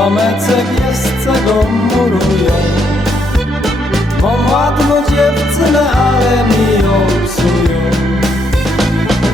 Zamecek jest cegą murują Mam ładną dziewczynę, ale mi ją psują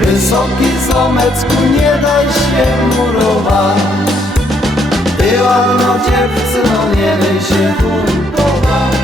Wysoki zamecku, nie daj się murować. Ty ładno dziewczyno, nie daj się buntować.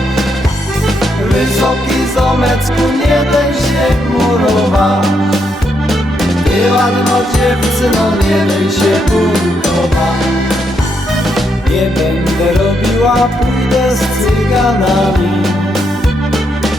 Wysoki zamecku, nie daj się murować. Ty ładno dziewczyno, nie daj się buntować Nie będę robiła, pójdę z cyganami.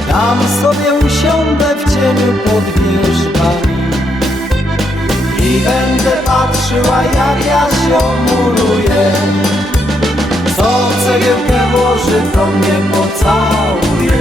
Tam sobie usiądę w cieniu pod wieżbami I będę patrzyła jak ja się muruję. Co cegiełkę włoży to mnie pocałuje.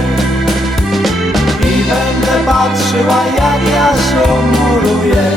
I będę patrzyła jak ja się muruję.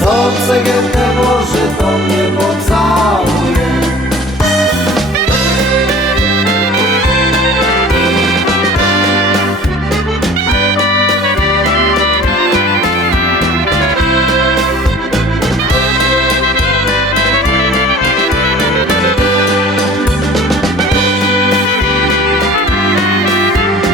Co cegiełkę włoży to mnie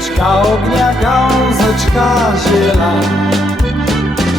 Skiereczka ognia, gałązeczka ziela.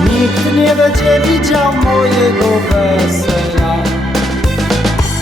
Nikt nie będzie widział mojego wesela.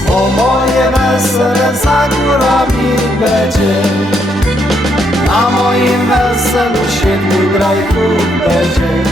Bo moje wesele za górami będzie. Na moim weselu siedmiu grajków będzie.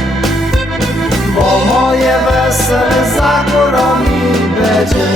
Bo moje wesele za górami będzie.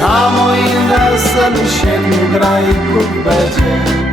Na moim weselu siedmiu grajków będzie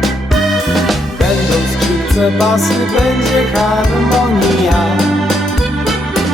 Będą skrzypce, basy, będzie harmonia.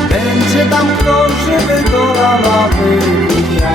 Będzie tam kto żywy do rana wybija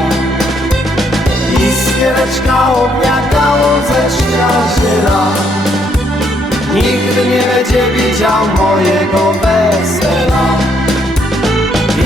I skiereczka ognia, gałązeczka ziela Nigdy nie będzie widział mojego wesela.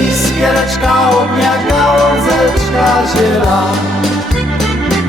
Iskiereczka ognia, gałązeczka ziela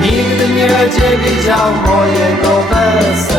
Nigdy nie będzie widział mojego wesela